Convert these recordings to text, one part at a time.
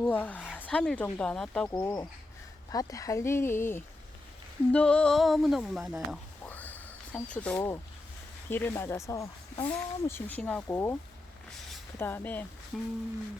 우와, 3일 정도 안 왔다고 밭에 할 일이 너무너무 많아요. 상추도 비를 맞아서 너무 싱싱하고, 그 다음에, 음,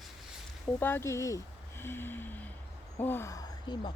호박이, 와, 이 막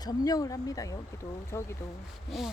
점령을 합니다. 여기도, 저기도. 우와,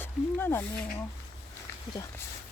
장난 아니에요. 보자.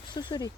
수술이.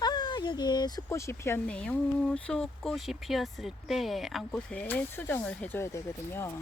아, 여기에 숫꽃이 피었네요. 숫꽃이 피었을 때 안꽃에 수정을 해줘야 되거든요.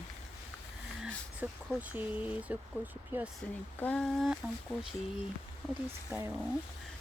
숫꽃이, 숫꽃이 피었으니까 안꽃이 어디 있을까요?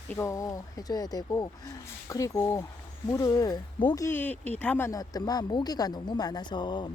이거 해줘야 되고, 그리고 물을, 모기 담아 넣었더만 모기가 너무 많아서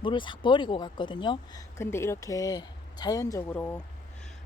물을 싹 버리고 갔거든요. 근데 이렇게 자연적으로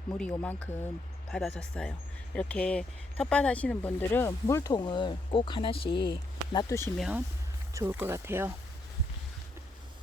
물이 요만큼 받아졌어요. 이렇게 텃밭 하시는 분들은 물통을 꼭 하나씩 놔두시면 좋을 것 같아요.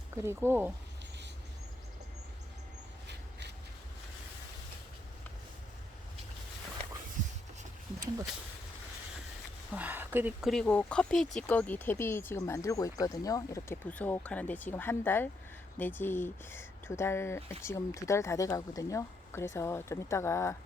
그리고. 와, 그리- 그리고 커피 찌꺼기 대비 지금 만들고 있거든요. 이렇게 부속하는데 지금 한 달 내지 두 달, 지금 두 달 다 돼 가거든요. 그래서 좀 이따가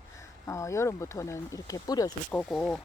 어, 여름부터는 이렇게 뿌려줄 거고,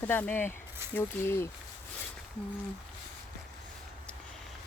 그 다음에 여기, 음,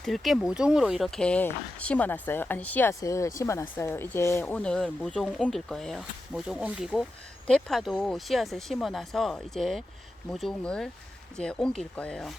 들깨 모종으로 이렇게 심어놨어요. 아니, 씨앗을 심어놨어요. 이제 오늘 모종 옮길 거예요. 모종 옮기고, 대파도 씨앗을 심어놔서 이제 모종을 이제 옮길 거예요.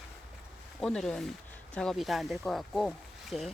오늘은 작업이 다 안 될 것 같고, 이제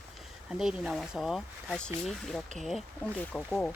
내일이 나와서 다시 이렇게 옮길 거고,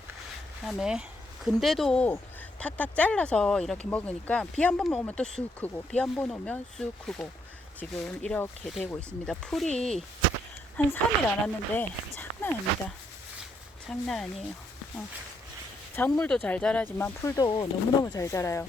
그 다음에 근데도 탁탁 잘라서 이렇게 먹으니까 비 한 번만 오면 또 쑥 크고 비 한 번 오면 쑥 크고 지금 이렇게 되고 있습니다. 풀이 한 3일 안 왔는데 장난 아닙니다. 장난 아니에요. 어. 작물도 잘 자라지만 풀도 너무너무 잘 자라요.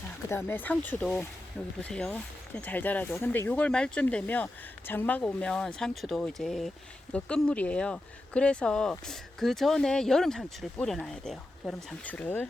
자, 그 다음에 상추도 여기 보세요. 잘 자라죠. 근데 6월 말쯤 되면 장마가 오면 상추도 이제 이거 끝물이에요. 그래서 그 전에 여름 상추를 뿌려놔야 돼요. 여름 상추를.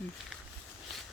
음.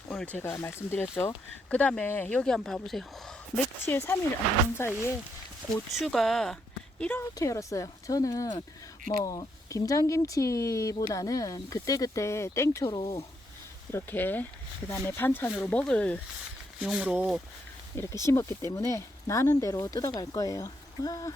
오늘 제가 말씀드렸죠. 그 다음에 여기 한번 봐보세요. 며칠 3일 안녕 사이에 고추가 이렇게 열었어요. 저는 뭐 김장김치보다는 그때그때 땡초로 이렇게 그 다음에 반찬으로 먹을 용으로 이렇게 심었기 때문에 나는 대로 뜯어갈 거예요. 와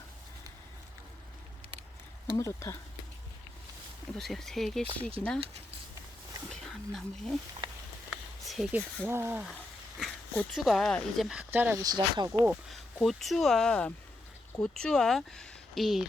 너무 좋다. 보세요. 세 개씩이나 이렇게 한 나무에 세 개. 와 고추가 이제 막 자라기 시작하고 고추와 고추와 이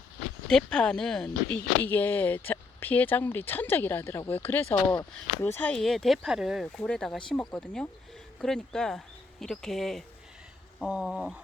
대파는 이, 자- 피해 작물이 천적이라 하더라고요. 그래서 요 사이에 대파를 골에다가 심었거든요. 그러니까 이렇게 어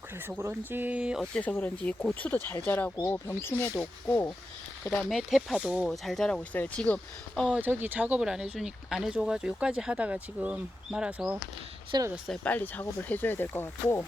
그래서 그런지 어째서 그런지 고추도 잘 자라고 병충해도 없고 그 다음에 대파도 잘 자라고 있어요. 지금 어 저기 작업을 안 해주니 안 해줘가지고 여기까지 하다가 지금 말아서 쓰러졌어요. 빨리 작업을 해줘야 될 것 같고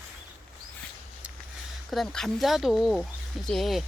그 다음에 감자도 이제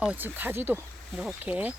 어 지금 가지도 이렇게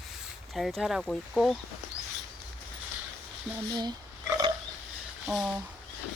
잘 자라고 있고 그다음에 어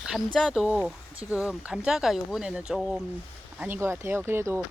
감자도 지금 감자가 요번에는 좀 아닌 것 같아요. 그래도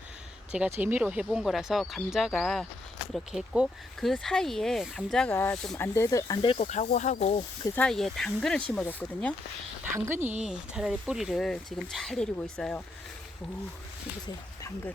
제가 재미로 해본 거라서 감자가 이렇게 했고 그 사이에 감자가 좀 안될안될것 각오하고 그 사이에 당근을 심어줬거든요. 당근이 차라리 뿌리를 지금 잘 내리고 있어요. 오, 이 보세요. 당근.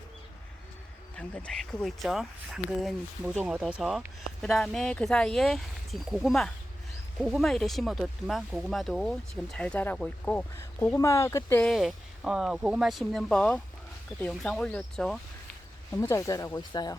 당근 잘 크고 있죠. 당근 모종 얻어서. 그 다음에 그 사이에 지금 고구마. 고구마 이래 심어뒀더만 고구마도 지금 잘 자라고 있고 고구마 그때 어, 고구마 심는 법 그때 영상 올렸죠. 너무 잘 자라고 있어요.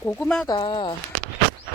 고구마가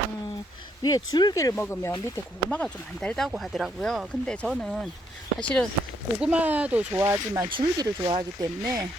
음, 위에 줄기를 먹으면 밑에 고구마가 좀 안 달다고 하더라고요. 근데 저는 사실은 고구마도 좋아하지만 줄기를 좋아하기 때문에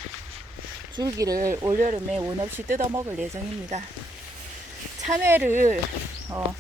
줄기를 올여름에 원 없이 뜯어 먹을 예정입니다. 참외를 어,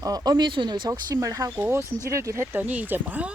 어, 어미순을 적심을 하고 승지르기를 했더니 이제 막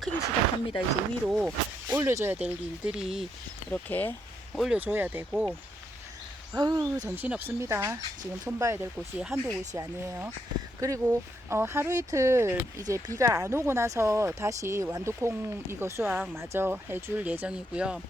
크기 시작합니다. 이제 위로 올려줘야 될 일들이 이렇게 올려줘야 되고 아우 정신 없습니다. 지금 손봐야 될 곳이 한두 곳이 아니에요. 그리고 어, 하루 이틀 이제 비가 안 오고 나서 다시 완두콩 이거 수확 마저 해줄 예정이고요.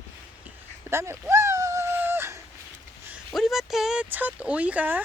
그 다음에 와 우리 밭에 첫 오이가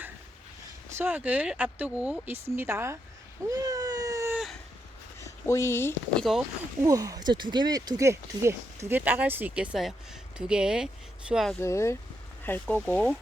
수확을 앞두고 있습니다. 우와 오이 이거 우와 저 두 개 두 개 두 개 두 개 따갈 수 있겠어요. 두 개 수확을 할 거고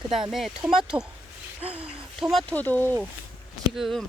그 다음에 토마토 토마토도 지금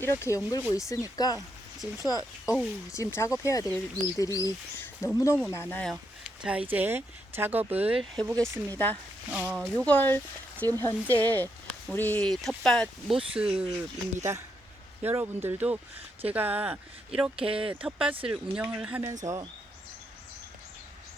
이렇게 연글고 있으니까 지금 수확 어우 지금 작업해야 될 일들이 너무너무 많아요. 자 이제 작업을 해보겠습니다. 어 6월 지금 현재 우리 텃밭 모습입니다. 여러분들도 제가 이렇게 텃밭을 운영을 하면서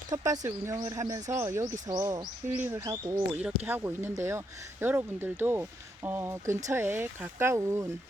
텃밭을 운영을 하면서 여기서 힐링을 하고 이렇게 하고 있는데요. 여러분들도 어, 근처에 가까운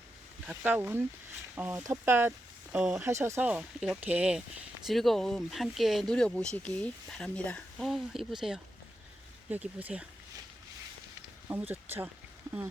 가까운 어, 텃밭 어, 하셔서 이렇게 즐거움 함께 누려보시기 바랍니다. 어, 이 보세요. 여기 보세요. 너무 좋죠. 응.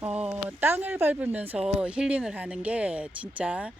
어, 땅을 밟으면서 힐링을 하는 게 진짜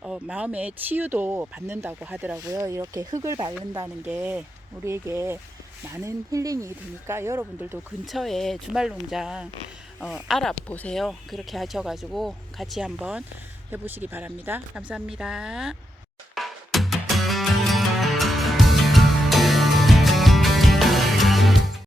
어, 마음의 치유도 받는다고 하더라고요. 이렇게 흙을 밟는다는 게 우리에게 많은 힐링이 되니까 여러분들도 근처에 주말 농장 어, 알아보세요. 그렇게 하셔가지고 같이 한번 해보시기 바랍니다. 감사합니다.